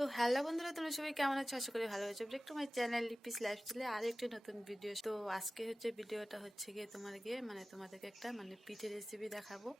তো হ্যালো বন্ধুরা, তোমরা সবাই কেমন আছো? আশা করি ভালো আছো। Break to my channel Lipi's লাইফস্টাইলে আর একটি নতুন ভিডিও তো আজকে হচ্ছে ভিডিওটা হচ্ছে গিয়ে তোমার গিয়ে মানে তোমাদেরকে একটা মানে পিঠে রেসিপি দেখাবো।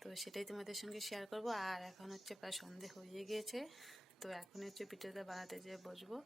তো সেটাই তোমাদের সঙ্গে শেয়ার করব। আর এখন হচ্ছে প্রায় সন্ধে হয়ে গিয়েছে। তো এখন হচ্ছে পিঠেটা বানাতে যেয়ে বসবো।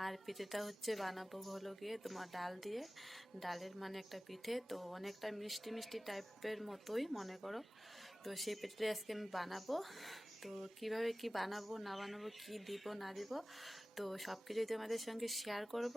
আর পিঠেটা হচ্ছে বানাবো হলো গিয়ে তোমার ডাল দিয়ে। ডালের মানে একটা পিঠে, তো অনেকটা মিষ্টি মিষ্টি টাইপের মতোই মনে করো। তো সেই পিঠেটা আজকে আমি বানাবো। তো কীভাবে কি বানাবো, না বানাবো, কি দিব, না দিব, তো সব কিছুই তোমাদের সঙ্গে শেয়ার করব।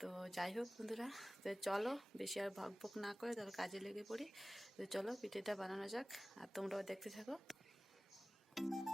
তো যাই হোক বন্ধুরা, তো চলো বেশি আর ভক ভক না করে তাহলে কাজে লেগে পড়ি। তো চলো পিঠেটা বানানো যাক, আর তোমরাও দেখতে থাকো।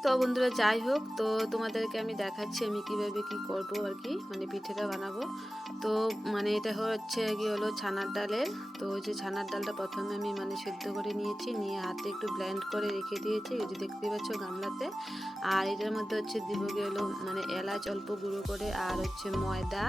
তো বন্ধুরা যাই হোক, তো তোমাদেরকে আমি দেখাচ্ছি আমি কীভাবে কি করব আর কি মানে পিঠেটা বানাবো। তো মানে এটা হচ্ছে কি হলো ছানার ডালের, তো ওই যে ছানার ডালটা প্রথমে আমি মানে সেদ্ধ করে নিয়েছি, নিয়ে হাতে একটু ব্ল্যান্ড করে রেখে দিয়েছি, এই যে দেখতে পাচ্ছ গামলাতে। আর এটার মধ্যে হচ্ছে দিব হলো মানে এলাচ অল্প গুঁড়ো করে, আর হচ্ছে ময়দা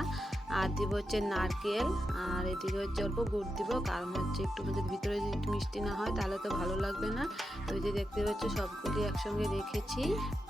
আর দিব হচ্ছে নারকেল, আর এদিকে হচ্ছে অল্প গুড় দিব, কারণ হচ্ছে একটু যদি ভিতরে যদি মিষ্টি না হয় তাহলে তো ভালো লাগবে না। তো এই যে দেখতে পাচ্ছ সবগুলি একসঙ্গে রেখেছি,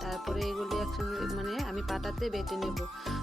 তারপরে এগুলি একসঙ্গে মানে আমি পাটাতে বেটে নেব।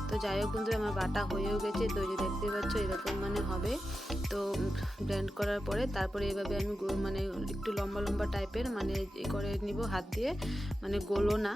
তো যাই হোক বন্ধুরা, আমার বাটা হয়েও গেছে, তো এই যে দেখতে পাচ্ছ এরকম মানে হবে। তো ব্লেন্ড করার পরে তারপরে এভাবে আমি মানে একটু লম্বা লম্বা টাইপের মানে করে নিব হাত দিয়ে মানে গোলো না।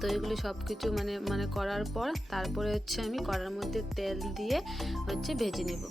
তো এগুলি সব কিছু মানে মানে করার পর তারপরে হচ্ছে আমি কড়ার মধ্যে তেল দিয়ে হচ্ছে ভেজে নেব।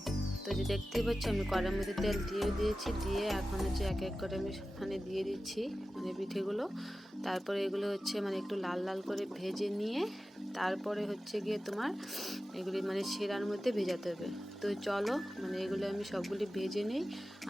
তো যে দেখতেই পাচ্ছ আমি কড়ার মধ্যে তেল দিয়ে দিয়েছি, দিয়ে এখন হচ্ছে এক এক করে আমি মানে দিয়ে দিচ্ছি মানে পিঠেগুলো। তারপরে এগুলো হচ্ছে মানে একটু লাল লাল করে ভেজে নিয়ে তারপরে হচ্ছে গিয়ে তোমার এগুলি মানে শিরার মধ্যে ভেজাতে হবে। তো চলো মানে এগুলো আমি সবগুলি ভেজে নিই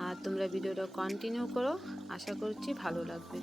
আর তোমরা ভিডিওটা কন্টিনিউ করো। আশা করছি ভালো লাগবে।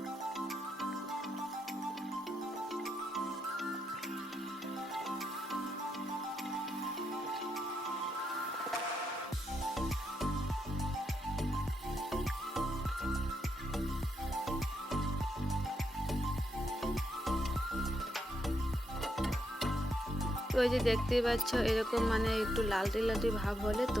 তো ওই যে দেখতেই পাচ্ছ, এরকম মানে একটু লালটি লালটি ভাব হলে তো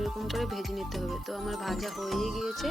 এরকম করে ভেজে নিতে হবে। তো আমার ভাজা হয়েই গিয়েছে।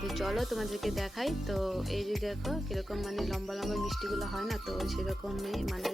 তো চলো তোমাদেরকে দেখাই। তো এই যে দেখো, কীরকম মানে লম্বা লম্বা মিষ্টিগুলো হয় না? তো সেরকমই মানে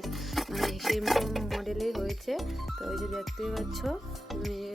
মানে সেরকম মডেলেই হয়েছে। তো ওই যে দেখতেই পাচ্ছ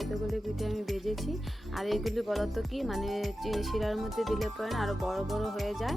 এতগুলো পিঠে আমি ভেজেছি। আর এইগুলি বলতো কি মানে শিরার মধ্যে দিলে পরে না আরও বড় বড় হয়ে যায়।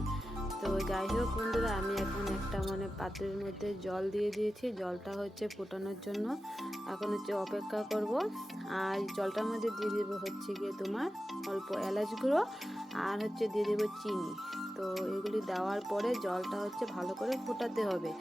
তো যাই হোক বন্ধুরা, আমি এখন একটা মানে পাত্রের মধ্যে জল দিয়ে দিয়েছি। জলটা হচ্ছে ফোটানোর জন্য। এখন হচ্ছে অপেক্ষা করব। আর জলটার মধ্যে দিয়ে দেবো হচ্ছে গিয়ে তোমার অল্প এলাচ গুঁড়ো আর হচ্ছে দিয়ে দেবো চিনি। তো এগুলি দেওয়ার পরে জলটা হচ্ছে ভালো করে ফোটাতে হবে।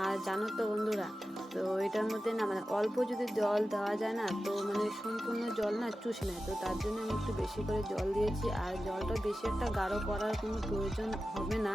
আর জানো তো বন্ধুরা, তো এটার মধ্যে না মানে অল্প যদি জল দেওয়া যায় না, তো মানে সম্পূর্ণ জল না চুষে নেয়। তো তার জন্য আমি একটু বেশি করে জল দিয়েছি। আর জলটা বেশি একটা গাঢ় করার কোনো প্রয়োজন হবে না।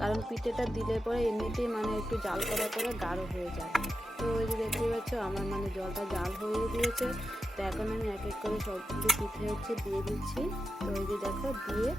কারণ পিঠেটা দিলে পরে এমনিতেই মানে একটু জাল করা করে গাঢ় হয়ে যায়। তো ওই যে দেখতে পাচ্ছ, আমার মানে জলটা জাল হয়ে দিয়েছে তো এখন আমি এক এক করে সবগুলো পিঠে হচ্ছে দিয়ে দিচ্ছি। তো ওই যে দেখো, দিয়ে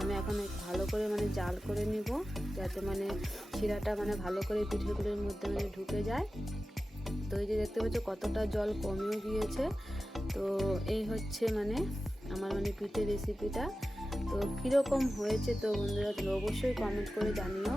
আমি এখন ভালো করে মানে জাল করে নিব, যাতে মানে শিরাটা মানে ভালো করে পিঠেগুলোর মধ্যে মানে ঢুকে যায়। তো এই যে দেখতে পাচ্ছ, কতটা জল কমেও গিয়েছে। তো এই হচ্ছে মানে আমার মানে পিঠের রেসিপিটা তো কীরকম হয়েছে তো বন্ধুরা, তোমরা অবশ্যই কমেন্ট করে জানিও।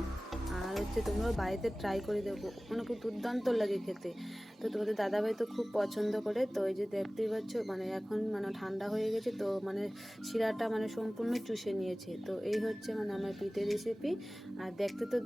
আর হচ্ছে তোমরাও বাড়িতে ট্রাই করে দেখো মানে খুব দুর্দান্ত লাগে খেতে। তো তোমাদের দাদাভাই তো খুব পছন্দ করে, তো এই যে দেখতেই পাচ্ছ মানে এখন মানে ঠান্ডা হয়ে গেছে, তো মানে শিরাটা মানে সম্পূর্ণ চুষে নিয়েছে। তো এই হচ্ছে মানে আমার পিঠে রেসিপি আর দেখতে তো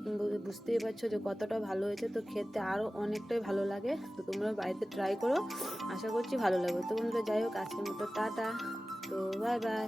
বুঝতেই পারছ যে কতটা ভালো হয়েছে, তো খেতে আরও অনেকটাই ভালো লাগে। তো তোমরা বাড়িতে ট্রাই করো, আশা করছি ভালো লাগবে। তো বন্ধুরা যাই হোক, আজকের মতো টাটা। তো বাই বাই